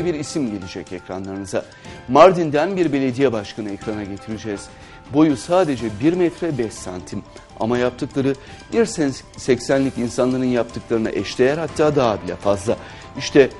bir isim gelecek ekranlarınıza. Mardin'den bir belediye başkanı ekrana getireceğiz. Boyu sadece 1 metre 5 santim ama yaptıkları 1.80'lik insanların yaptıklarına eşdeğer hatta daha bile fazla. İşte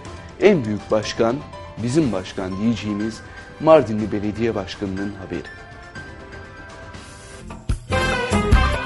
en büyük başkan, bizim başkan diyeceğimiz Mardinli belediye başkanının haberi.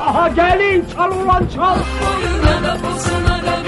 Aha gelin çal ulan çal. Boyuna da posuna da bin maşallah.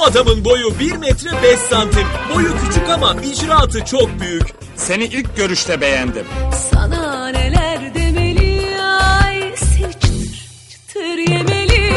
Bu adamın boyu 1 metre 5 santim. Boyu küçük ama icraatı çok büyük. Seni ilk görüşte beğendim. Sana neler demeli ay seni çıtır çıtır yemeli.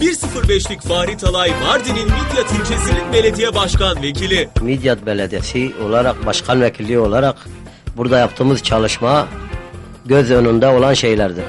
1.05'lik Fahri Talay Mardin'in Midyat ilçesinin belediye başkan vekili. Midyat Belediyesi olarak, başkan vekili olarak burada yaptığımız çalışma göz önünde olan şeylerdir.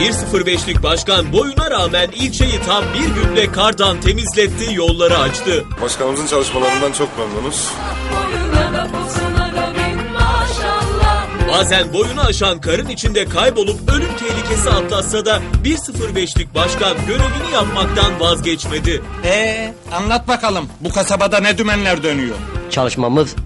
1.05'lik başkan boyuna rağmen ilçeyi tam bir günde kardan temizletti, yolları açtı. Başkanımızın çalışmalarından çok memnunuz. Boyuna da posuna da bin maşallah. Bazen boyunu aşan karın içinde kaybolup ölüm tehlikesi atlatsa da 1.05'lik başkan görevini yapmaktan vazgeçmedi. Ee, anlat bakalım bu kasabada ne dümenler dönüyor? Çalışmamız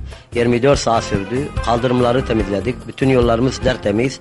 24 saat sürdü. Kaldırımları temizledik. Bütün yollarımız tertemiz.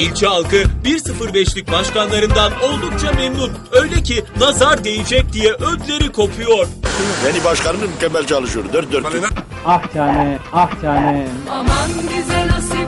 İlçe halkı 1.05'lik başkanlarından oldukça memnun. Öyle ki nazar değecek diye ödleri kopuyor. Yeni başkanımız mükemmel çalışıyor. Dört dört. Ah canım ah canım. Aman bize nasip olur inşallah.